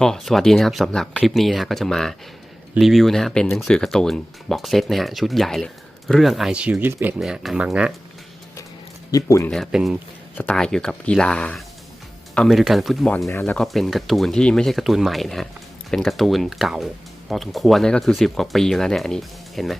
ก็สวัสดีนะครับสำหรับคลิปนี้นะก็จะมารีวิวนะฮะเป็นหนังสือการ์ตูนบอกเซตนะฮะชุดใหญ่เลย เรื่อง i q 21นะฮะมังงะ ญี่ปุ่นนะฮะเป็นสไตล์เกี่ยวกับกีฬาอเมริกันฟุตบอลนะฮะแล้วก็เป็นการ์ตูนที่ไม่ใช่การ์ตูนใหม่นะฮะเป็นการ์ตูนเก่าพอสมควรนะก็คือ 10 กว่าปีแล้วเนี่ยอันนี้เห็นไหม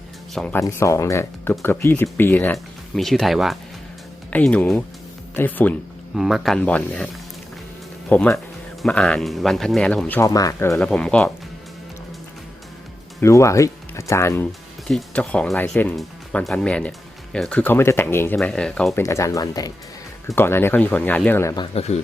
2002นะฮะเกือบเกือบ20ปีนะฮะมีชื่อไทยว่า ไอ้หนูไต้ฝุ่นมากันบอลนะฮะผมอะ มาอ่านวันพันแมนแล้วผมชอบมากเออแล้วผมก็ รู้ว่าเฮ้ยอาจารย์ที่เจ้าของลายเส้นวันพันแมนเนี่ยเออคือเขาไม่ได้แต่งเองใช่ไหมเออเขาเป็นอาจารย์วันแต่ง คือก่อนหน้านี้เขามีผลงานเรื่องอะไรบ้างก็คือ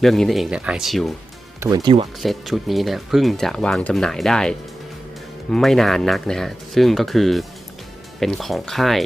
เรื่องนี้นั่นเองเนี่ยไอชิวทเวนตี้วักเซตชุดนี้นะเพิ่งจะวางจำหน่ายได้ไม่นานนักนะฮะ ซึ่งก็คือเป็นของค่าย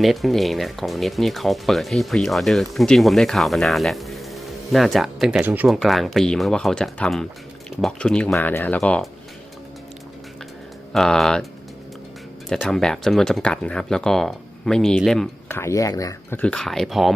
เน็ตนั่นเองนะ ของเน็ตนี่เขาเปิดให้พรีออเดอร์ จริงๆ ผมได้ข่าวมานานแล้ว น่าจะตั้งแต่ช่วงช่วงกลางปีมั้งว่าเขาจะทำบล็อกชุดนี้ออกมานะฮะแล้วก็จะทำแบบจำนวนจำกัดนะครับ แล้วก็ไม่มีเล่มขายแยกนะ ก็คือขายพร้อม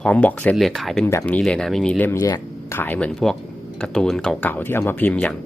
พร้อมบอกเซตเลยขายเป็นแบบนี้เลยนะ ไม่มีเล่มแยกขายเหมือนพวกการ์ตูนเก่าๆที่เอามาพิมพ์อย่าง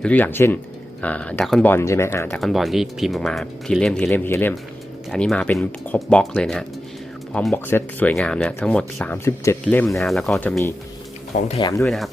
ยกตัวอย่างเช่นดักคอนบอลใช่ไหมอ่าดักคอนบอลที่พิมพ์ออกมาทีเล่มทีเล่มทีเล่มแต่อันนี้มาเป็นครบบล็อกเลยนะฮะ พร้อมบ็อกเซตสวยงามนะทั้งหมด 37 เล่มนะฮะแล้วก็จะมีของแถมด้วยนะครับ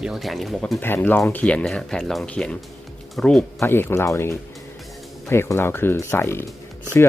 เดี๋ยวของแถมนี้เขาบอกว่าเป็นแผ่นรองเขียนนะฮะแผ่นรองเขียนรูปพระเอกของเรานี่พระเอกของเราคือใส่เสื้อ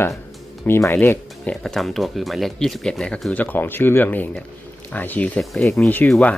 มีหมายเลขเนี่ยประจำตัวคือหมายเลข 21นะก็คือเจ้าของชื่อเรื่องนั่นเองเนี่ยอาชื่อเสร็จพระเอกมีชื่อว่า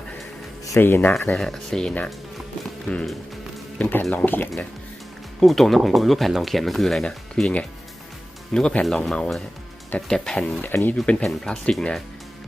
เซนะนะฮะเซนะอืมเป็นแผ่นรองเขียนนะพูดตรงนะผมก็ไม่รู้แผ่นรองเขียนมันคืออะไรนะคือยังไงนึกว่าแผ่นรองเมาส์นะฮะ แต่แต่แผ่นอันนี้ดูเป็นแผ่นพลาสติกนะ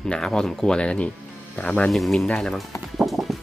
หนาพอสมควรเลยนะนี่ หนามาหนึ่งมิลได้แล้วมั้ง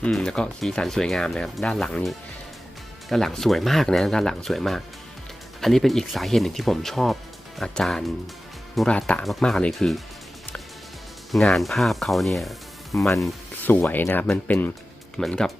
อืมแล้วก็สีสันสวยงามนะครับ ด้านหลังนี่ ด้านหลังสวยมากนะ ด้านหลังสวยมาก อันนี้เป็นอีกสาเหตุหนึ่งที่ผมชอบอาจารย์มุราตะมาก ๆ เลยคือ งานภาพเขาเนี่ย มันสวยนะครับ มันเป็นเหมือนกับ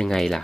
ยังไงล่ะ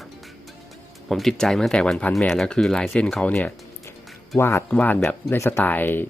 ผมติดใจมาตั้งแต่วันพันแมนแล้วคือลายเส้นเขาเนี่ย วาดวาดแบบได้สไตล์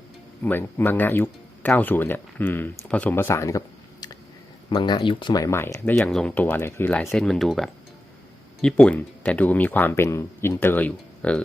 เหมือนมังงะยุค 90 เนี่ย อืม ผสมผสานกับมังงะยุคสมัยใหม่อะได้อย่างลงตัวเลย คือลายเส้นมันดูแบบ ญี่ปุ่น แต่ดูมีความเป็นอินเตอร์อยู่ เออ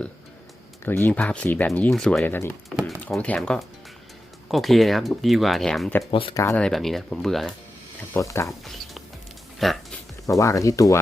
แล้วยิ่งภาพสีแบบนี้ยิ่งสวยเลยนะนี่อืมของแถมก็ ก็โอเคนะครับ ดีกว่าแถมแต่โปสการ์ดอะไรแบบนี้นะ ผมเบื่อแล้วแถมโปสการ์ดอะ มาว่ากันที่ตัว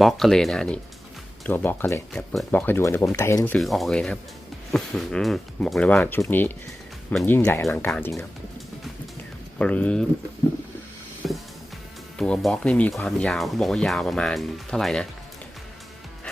บล็อกกันเลยนะอันนี้ตัวบล็อกกันเลยแต่เปิดบล็อกให้ดูเดี๋ยวผมเทหนังสือออกเลยนะครับอื้อหือ บอกเลยว่าชุดนี้มันยิ่งใหญ่อลังการจริงนะครับ หรือ ตัวบล็อกนี่มีความยาวเขาบอกว่ายาวประมาณเท่าไหร่นะ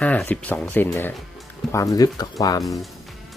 ห้าสิบสองเซนนะฮะความลึกกับความ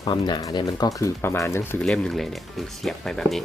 ความหนาเนี่ยมันก็คือประมาณหนังสือเล่มหนึ่งเลยเนี่ยคือเสียบไปแบบนี้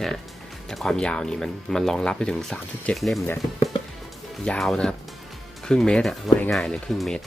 นะแต่ความยาวนี่มันมันรองรับไปถึง 37 เล่มเนี่ยยาวนะครับ ครึ่งเมตรอะว่าง่ายๆเลยครึ่งเมตร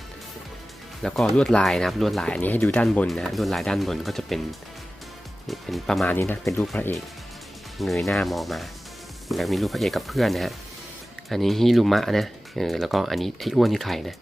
แล้วก็ลวดลายนะครับลวดลายอันนี้ให้ดูด้านบนนะฮะลวดลายด้านบนก็จะเป็นเป็นประมาณนี้นะเป็นรูปพระเอกเงยหน้ามองมา แล้วมีรูปพระเอกกับเพื่อนนะฮะอันนี้ฮิรุมะนะเออแล้วก็อันนี้ไอ้อ้วนนี่ใครนะ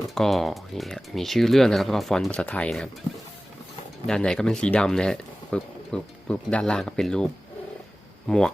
แล้วก็นี่ฮะมีชื่อเรื่องนะครับแล้วก็ฟอนต์ภาษาไทยนะครับ ด้านในก็เป็นสีดำนะฮะปึ๊บปึ๊บปึ๊บด้านล่างก็เป็นรูปหมวก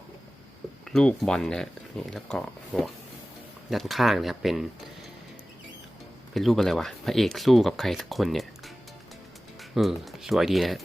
ลูกบอลนะฮะนี่แล้วก็หมวกด้านข้างนะครับเป็น เป็นรูปอะไรวะ พระเอกสู้กับใครสักคนเนี่ย เออ สวยดีนะ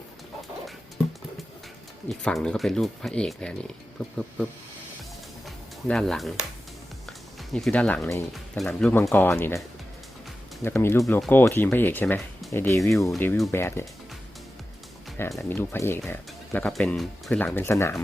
อีกฝั่งหนึ่งก็เป็นรูปพระเอกนะนี่ปึ๊บปึ๊บปึ๊บด้านหลัง นี่คือด้านหลังในด้านหลังรูปมังกรนี่นะ แล้วก็มีรูปโลโก้ทีมพระเอกใช่ไหมไอเดวิลเดวิลแบดเนี่ย อ่าแล้วมีรูปพระเอกนะฮะแล้วก็เป็นพื้นหลังเป็นสนาม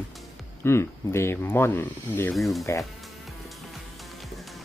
อืมเดมอนเดวิลแบด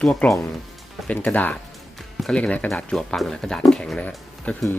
ตัวกล่องเป็นกระดาษ ก็เรียกนะกระดาษจั่วปังนะกระดาษแข็งนะฮะก็คือ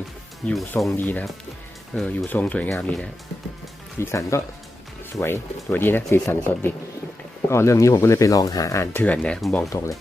อยู่ทรงดีนะครับเอออยู่ทรงสวยงามดีนะสีสันก็สวยสวยดีนะสีสันสดดีก็เรื่องนี้ผมก็เลยไปลองหาอ่านเถื่อนนะผมบอกตรงเลย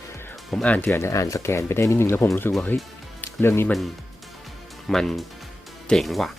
ผมอ่านเถื่อนนะอ่านสแกนไปได้นิดนึงแล้วผมรู้สึกว่าเฮ้ยเรื่องนี้มันมันเจ๋งว่ะ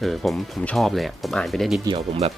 เออผมผมชอบเลยอะผมอ่านไปได้นิดเดียว ผมแบบ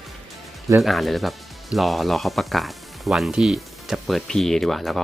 เลิกอ่านเลยแล้วแบบรอรอเขาประกาศวันที่จะเปิดพีดีกว่า แล้วก็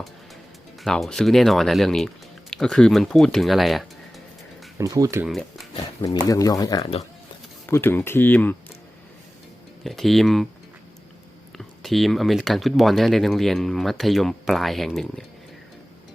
เราซื้อแน่นอนนะเรื่องนี้ ก็คือมันพูดถึงอะไรอะ มันพูดถึงเนี่ยมันมีเรื่องย่อให้อ่านเนาะ พูดถึงทีมเนี่ยทีม ทีมอเมริกันฟุตบอลเนี่ยในโรงเรียนมัธยมปลายแห่งหนึ่งเนี่ย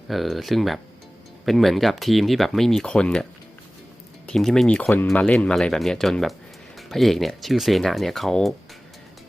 เเออซึ่งแบบเป็นเหมือนกับทีมที่แบบไม่มีคนเนี่ย ทีมที่ไม่มีคนมาเล่นมาอะไรแบบเนี้ยจนแบบพระเอกเนี่ยชื่อเซนะเนี่ยเขา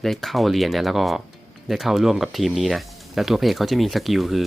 ได้เข้าเรียนเนี่ยแล้วก็ได้เข้าร่วมกับทีมนี้นะ แล้วตัวพระเอกเขาจะมีสกิลคือ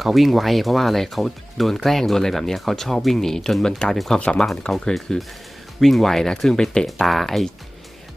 เขาวิ่งไวเพราะว่าอะไรเขาโดนแกล้งโดนอะไรแบบนี้เขาชอบวิ่งหนีจนมันกลายเป็นความสามารถของเขาเคยคือวิ่งไวนะซึ่งไปเตะตาไอ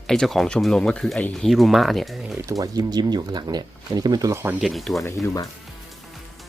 ไอเจ้าของชมรมก็คือไอฮิรุมะเนี่ยไอตัวยิ้มยิ้มอยู่ข้างหลังเนี่ยอันนี้ก็เป็นตัวละครเด่นอีกตัวนะฮิรุมะ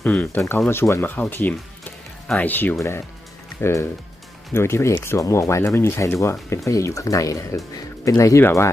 อืมจนเขามาชวนมาเข้าทีมไอชิวนะเออโดยที่พระเอกสวมหมวกไว้แล้วไม่มีใครรู้ว่าเป็นพระเอกอยู่ข้างในนะเออเป็นอะไรที่แบบว่า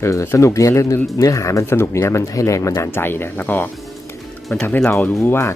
เออสนุกเนี่ยเรื่องเนื้อหามันสนุกดีนะมันให้แรงบันดาลใจนะแล้วก็ มันทำให้เรารู้ว่า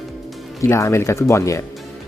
กีฬาอเมริกันฟุตบอลเนี่ย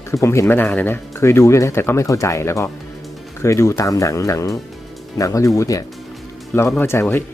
คือผมเห็นมานานเลยนะ เคยดูด้วยนะ แต่ก็ไม่เข้าใจแล้วก็เคยดูตามหนังหนังหนังฮอลลีวูดเนี่ย เราก็ไม่เข้าใจว่าเฮ้ย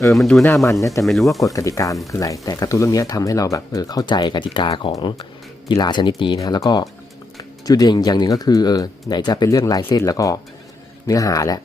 เออมันดูหน้ามันนะแต่ไม่รู้ว่ากฎกติกามันคืออะไร แต่การ์ตูนเรื่องนี้ทำให้เราแบบเออเข้าใจกติกาของกีฬาชนิดนี้นะแล้วก็จุดเด่นอย่างหนึ่งก็คือเออไหนจะเป็นเรื่องลายเส้นแล้วก็เนื้อหาและ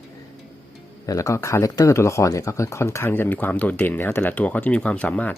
แล้วก็คาแรคเตอร์ตัวละครเนี่ยก็ค่อนข้างจะมีความโดดเด่นนะแต่ละตัวเขาจะมีความสามารถ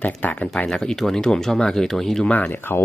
แตกต่างกันไปแล้วก็อีกตัวนึงที่ผมชอบมากคือตัวฮิรุมาเนี่ยเขา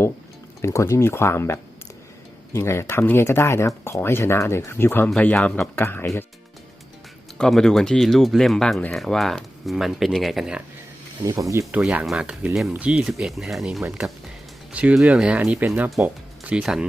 เป็นคนที่มีความแบบยังไงทำยังไงก็ได้นะครับ ขอให้ชนะเนี่ยมีความพยายามกับกระหาย ก็มาดูกันที่รูปเล่มบ้างนะฮะว่ามันเป็นยังไงกันฮะอันนี้ผมหยิบตัวอย่างมาคือเล่ม 21 นะฮะนี่เหมือนกับชื่อเรื่องนะฮะอันนี้เป็นหน้าปกสีสัน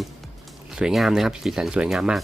สวยงามนะครับ สีสันสวยงามมาก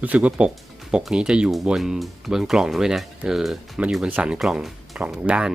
รู้สึกว่าปกปกนี้จะอยู่บนบนกล่องด้วยนะเออมันอยู่บนสันกล่องกล่องด้าน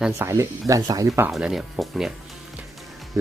ด้านซ้ายด้านซ้ายหรือเปล่านะเนี่ยปกเนี่ย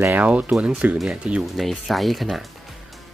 แล้วตัวหนังสือเนี่ยจะอยู่ในไซส์ขนาด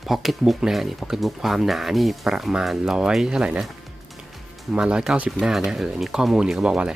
Pocket Book นะนี่ Pocket Book ความหนานี่ประมาณร้อยเท่าไหร่นะมาร้อยเก้าสิบหน้านะเอออันนี้ข้อมูลเนี่ยเขาบอกว่าอะไร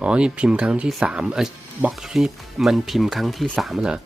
อ๋อนี่พิมพ์ครั้งที่สามเออบ็อกนี่มันพิมพ์ครั้งที่สามเหรอ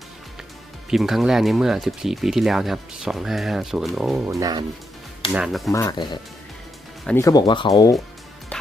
พิมพ์ครั้งแรกนี้เมื่อ 14 ปีที่แล้วนะครับ 2550 โอ้นานนานมากๆนะฮะอันนี้เขาบอกว่าเขาท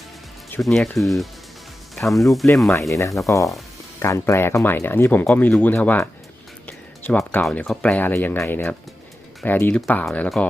ำชุดนี้คือ ทำรูปเล่มใหม่เลยนะ แล้วก็การแปลก็ใหม่นะ อันนี้ผมก็ไม่รู้นะว่า ฉบับเก่าเนี่ยเขาแปลอะไรยังไงนะครับ แปลดีหรือเปล่านะ แล้วก็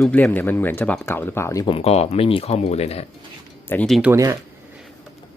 รูปเล่มเนี่ยมันเหมือนฉบับเก่าหรือเปล่า นี่ผมก็ไม่มีข้อมูลเลยนะฮะ แต่จริงๆตัวเนี้ย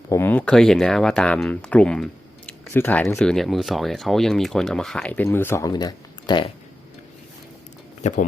ผมเคยเห็นนะว่าตามกลุ่มซื้อขายหนังสือเนี่ยมือสองเนี่ยเขายังมีคนเอามาขายเป็นมือสองอยู่นะ แต่แต่ผม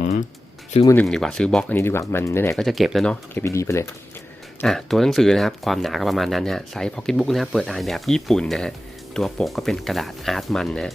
ซื้อมือหนึ่งดีกว่าซื้อบล็อกอันนี้ดีกว่ามันไหนๆก็จะเก็บแล้วเนาะเก็บดีๆไปเลย อะตัวหนังสือนะครับความหนาก็ประมาณนั้นนะฮะไซส์พ็อกเก็ตบุ๊กนะฮะเปิดอ่านแบบญี่ปุ่นนะฮะตัวปกก็เป็นกระดาษอาร์ตมันนะฮะ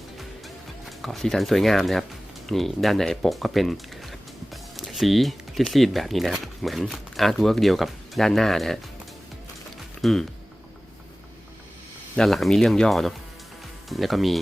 ก็สีสันสวยงามนะครับนี่ด้านในปกก็เป็นสีซีดๆแบบนี้นะครับ เหมือนอาร์ตเวิร์กเดียวกับด้านหน้านะฮะอืมด้านหลังมีเรื่องย่อเนาะแล้วก็มี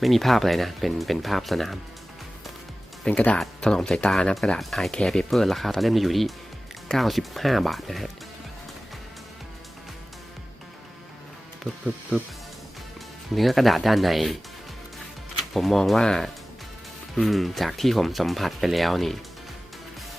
ไม่มีภาพอะไรนะ เป็นเป็นภาพสนาม เป็นกระดาษถนอมสายตานะครับ กระดาษ eye care paper ราคาตอนเล่มจะอยู่ที่ 95 บาทนะฮะ ปึ๊บปึ๊บปึ๊บเนื้อกระดาษด้านใน ผมมองว่า อืม จากที่ผมสัมผัสไปแล้วนี่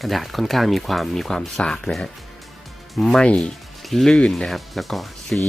กระดาษค่อนข้างมีความมีความสากนะฮะ ไม่ลื่นนะครับ แล้วก็สี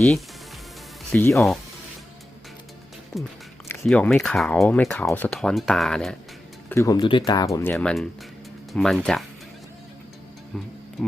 สีออก สีออกไม่ขาวไม่ขาวสะท้อนตานะคือผมดูด้วยตาผมเนี่ยมันมันจะ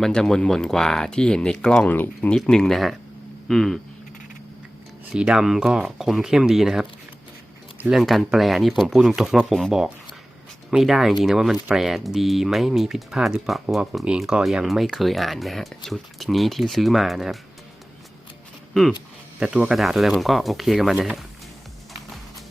มันจะมนมนกว่าที่เห็นในกล้องนิดนึงนะฮะ อืม สีดำก็คมเข้มดีนะครับ เรื่องการแปลนี่ผมพูดตรงๆว่าผมบอก ไม่ได้จริงๆนะว่ามันแปลดีไหมมีผิดพลาดหรือเปล่าเพราะว่าผมเองก็ยังไม่เคยอ่านนะฮะชุดนี้ที่ซื้อมานะครับ อืมแต่ตัวกระดาษตัวอะไรผมก็โอเคกับมันนะฮะ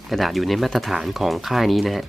กระดาษอยู่ในมาตรฐานของค่ายนี้นะฮะ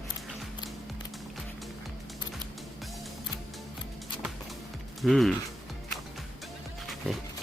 อืม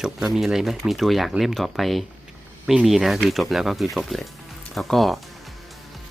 จบแล้วมีอะไรไหมมีตัวอย่างเล่มต่อไป ไม่มีนะคือจบแล้วก็คือจบเลย แล้วก็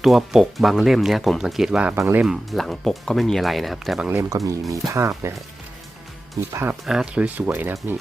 ตัวปกบางเล่มเนี่ยผมสังเกตว่าบางเล่มหลังปกก็ไม่มีอะไรนะครับ แต่บางเล่มก็มีมีภาพนะฮะมีภาพอาร์ตสวยๆนะครับนี่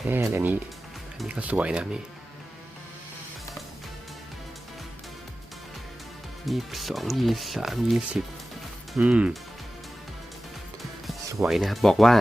แค่อันนี้อันนี้ก็สวยนะนี่ยี่สิบสองยี่สามยี่สิบอืม สวยนะครับบอกว่า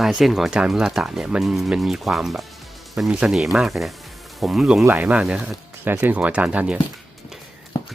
ลายเส้นของอาจารย์มุราตะเนี่ยมันมันมีความแบบ มันมีเสน่ห์มากเลยนะ ผมหลงไหลมากนะลายเส้นของอาจารย์ท่านเนี่ย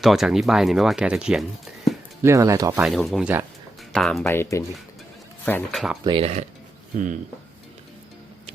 ต่อจากนี้ไปเนี่ยไม่ว่าแกจะเขียน เรื่องอะไรต่อไปเนี่ยผมคงจะตามไปเป็นแฟนคลับเลยนะฮะ อืม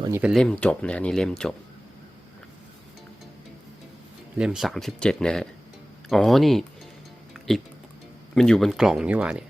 อันนี้เป็นเล่มจบนะนี่เล่มจบ เล่มสามสิบเจ็ดนะฮะ อ๋อ นี่ อีก มันอยู่บนกล่องนี่หว่าเนี่ย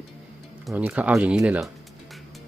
อ๋อนี่เขาเอาอย่างนี้เลยเหรอ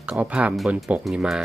ก็เอาภาพบนปกนี่มา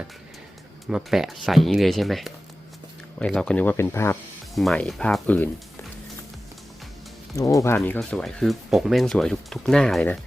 มาแปะใส่นี้เลยใช่ไหมไอเราก็นึกว่าเป็นภาพ ใหม่ภาพอื่น โอ้ภาพนี้ก็สวยคือปกแม่งสวยทุกทุกหน้าเลยนะ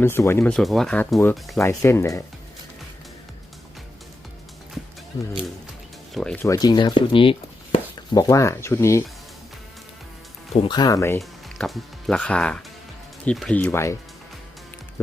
มันสวยนี่มันสวยเพราะว่าอาร์ตเวิร์กลายเส้นนะฮะสวยสวยจริงนะครับ ชุดนี้ บอกว่าชุดนี้คุ้มค่าไหมกับราคาที่พรีไว้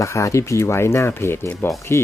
ราคาที่พรีไว้หน้าเพจเนี่ยบอกที่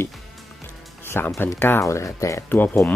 3,900นะฮะแต่ตัวผม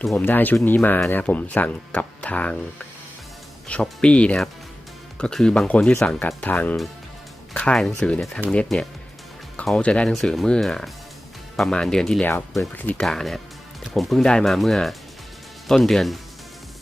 ตัวผมได้ชุดนี้มานะครับผมสั่งกับทาง s h อ p e e นะครับ ก็คือบางคนที่สั่งกับทางค่ายหนังสือเนี่ยทางเน็ตเนี่ยเขาจะได้หนังสือเมื่อประมาณเดือนที่แล้วเดือนพฤศจิกาเนี่ยแต่ผมเพิ่งได้มาเมื่อต้นเดือน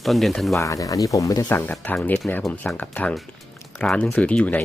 ต้นเดือนธันวานะอันนี้ผมไม่ได้สั่งกับทางเน็ตนะผมสั่งกับทางร้านหนังสือที่อยู่ใน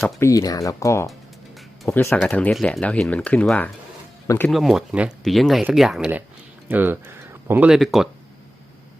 s h อ p e e นะแล้วก็ผมจะสั่งกับทางเน็ตแหละแล้วเห็นมันขึ้นว่า มันขึ้นว่าหมดนะหรือยังไงสักอย่างนี่แหละเออ ผมก็เลยไปกด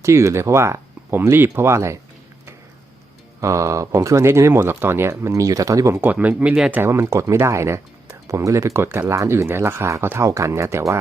ที่อื่นเลยเพราะว่าผมรีบเพราะว่าอะไร เอ่อผมคิดว่าเน็ตยังไม่หมดหรอกตอนเนี้ยมันมีอยู่แต่ตอนที่ผมกดมันไม่แน่ใจว่ามันกดไม่ได้นะ ผมก็เลยไปกดกับร้านอื่นนะราคาก็เท่ากันนะ แต่ว่า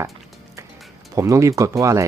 ผมต้องรีบกดเพราะว่าอะไร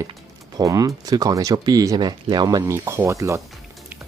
ผมซื้อของในช้อปปีใช่ไหมแล้วมันมีโค้ดลด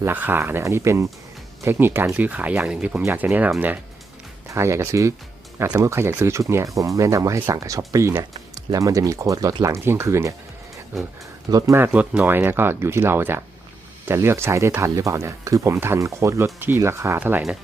ราคานะอันนี้เป็นเทคนิคการซื้อขายอย่างหนึ่งที่ผมอยากจะแนะนำนะ ถ้าอยากจะซื้ออะสมมติใครอยากซื้อชุดเนี้ยผมแนะนำว่าให้สั่งกับช้อปปีนะแล้วมันจะมีโค้ดลดหลังเที่ยงคืนเนี่ย ลดมากลดน้อยนะก็อยู่ที่เราจะจะเลือกใช้ได้ทันหรือเปล่านะคือผมทันโค้ดลดที่ราคาเท่าไหร่นะ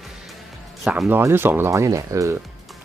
สามร้อยหรือสองร้อยนี่แหละเออ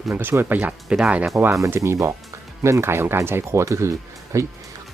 มันก็ช่วยประหยัดไปได้นะ เพราะว่ามันจะมีบอกเงื่อนไขของการใช้โค้ดก็คือเฮ้ย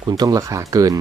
คุณต้องราคาเกิน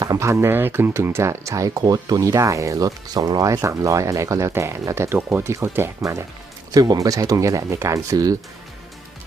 สามพันนะคุณถึงจะใช้โค้ดตัวนี้ได้ลดสองร้อยสามร้อยอะไรก็แล้วแต่ แล้วแต่ตัวโค้ดที่เขาแจกมานะซึ่งผมก็ใช้ตรงนี้แหละในการซื้อ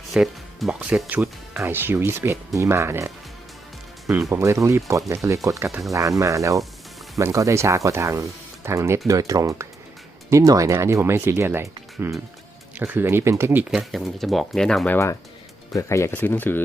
เซตบอกเซตชุด i s h i e l 21 นี้มาเนี่ย อืมผมก็เลยต้องรีบกดนะก็เลยกดกับทางร้านมาแล้ว มันก็ได้ช้ากว่าทางทางเน็ตโดยตรง นิดหน่อยนะ อันนี้ผมไม่ซีเรียสอะไรอืมก็คืออันนี้เป็นเทคนิคนะอย่างจะบอกแนะนำไว้ว่าเผื่อใครอยากจะซื้อหนังสือ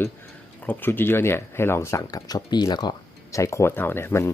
ครบชุดเยอะๆเนี่ยให้ลองสั่งกับช้อปปีแล้วก็ใช้โค้ดเอาเนี่ยมัน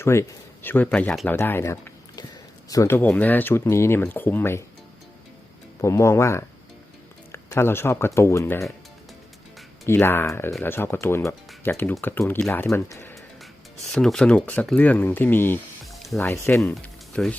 ช่วยช่วยประหยัดเราได้นะครับ ส่วนตัวผมนะชุดนี้เนี่ยมันคุ้มไหมผมมองว่า ถ้าเราชอบการ์ตูนนะ กีฬาเออเราชอบการ์ตูนแบบอยากจะดูการ์ตูนกีฬาที่มันสนุกสนุกสักเรื่องหนึ่งที่มีลายเส้น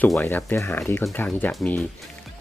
สวยๆนะครับเนื้อหาที่ค่อนข้างที่จะมี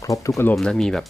ครบทุกอารมณ์นะมีแบบ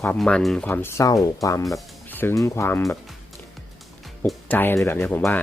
ความมันความเศร้า ความแบบซึ้งความแบบปลุกใจอะไรแบบนี้ผมว่า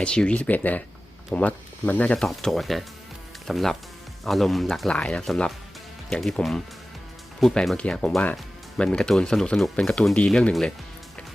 i ชิว21 นะ ผมว่ามันน่าจะตอบโจทย์นะสำหรับอารมณ์หลากหลายนะสำหรับอย่างที่ผมพูดไปเมื่อกี้ผมว่า มันเป็นการ์ตูนสนุกสนุกเป็นการ์ตูนดีเรื่องหนึ่งเลย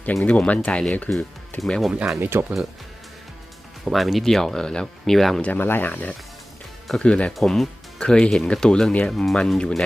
อย่างหนึ่งที่ผมมั่นใจเลยก็คือ ถึงแม้ผมอ่านไม่จบก็เถอะผมอ่านไปนิดเดียวเออแล้วมีเวลาผมจะมาไล่อ่านนะก็คืออะไรผมเคยเห็นการ์ตูนเรื่องนี้มันอยู่ใน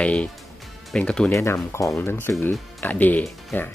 เป็นการ์ตูนแนะนำของหนังสืออเดอ่า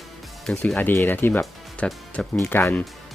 หนังสืออเดนะที่แบบจะจะมีการ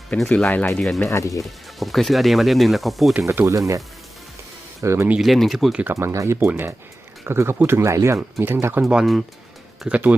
เป็นหนังสือรายรายเดือนแม่อเดเนี่ยผมเคยซื้ออเดมาเล่มหนึ่งแล้วก็พูดถึงการ์ตูนเรื่องเนี้ยเออมันมีอยู่เล่มหนึ่งที่พูดเกี่ยวกับมังงะญี่ปุ่นนะก็คือเขาพูดถึงหลายเรื่องมีทั้งดาคอนบอล คือการ์ตูน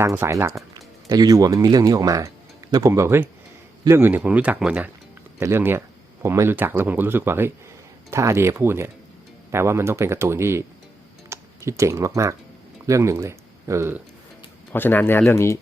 ดังๆสายหลักอะแต่อยู่ๆมันมีเรื่องนี้ออกมา แล้วผมแบบเฮ้ยเรื่องอื่นเนี่ยผมรู้จักหมดนะแต่เรื่องเนี้ยผมไม่รู้จักแล้วผมก็รู้สึกว่าเฮ้ยถ้าอาเดพูดเนี่ยแปลว่ามันต้องเป็นการ์ตูนที่ที่เจ๋งมากๆ เรื่องหนึ่งเลย เออ เพราะฉะนั้นเนี่ยเรื่องนี้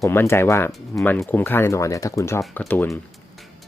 ผมมั่นใจว่ามันคุ้มค่าแน่นอนเนี่ยถ้าคุณชอบการ์ตูน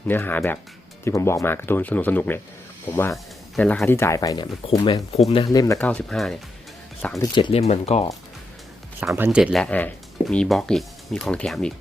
เนื้อหาแบบที่ผมบอกมาการ์ตูนสนุกสนุกๆเนี่ย ผมว่าในราคาที่จ่ายไปเนี่ยมันคุ้มไหมคุ้มนะเล่มละ95เนี่ย37 เล่มมันก็ 3,007แล้วอะมีบล็อกอีก มีของแถมอีก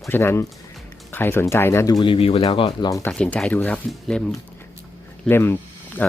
เพราะฉะนั้นใครสนใจนะดูรีวิวไปแล้วก็ลองตัดสินใจดูนะครับ เล่มเล่ม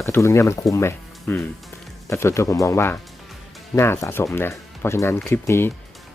กระตูนเรื่องนี้มันคุ้มไหมอืม แต่ส่วนตัวผมมองว่าน่าสะสมนะ เพราะฉะนั้นคลิปนี้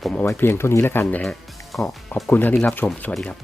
ผมเอาไว้เพียงเท่านี้แล้วกันนะฮะ ก็ขอบคุณท่านที่รับชม สวัสดีครับ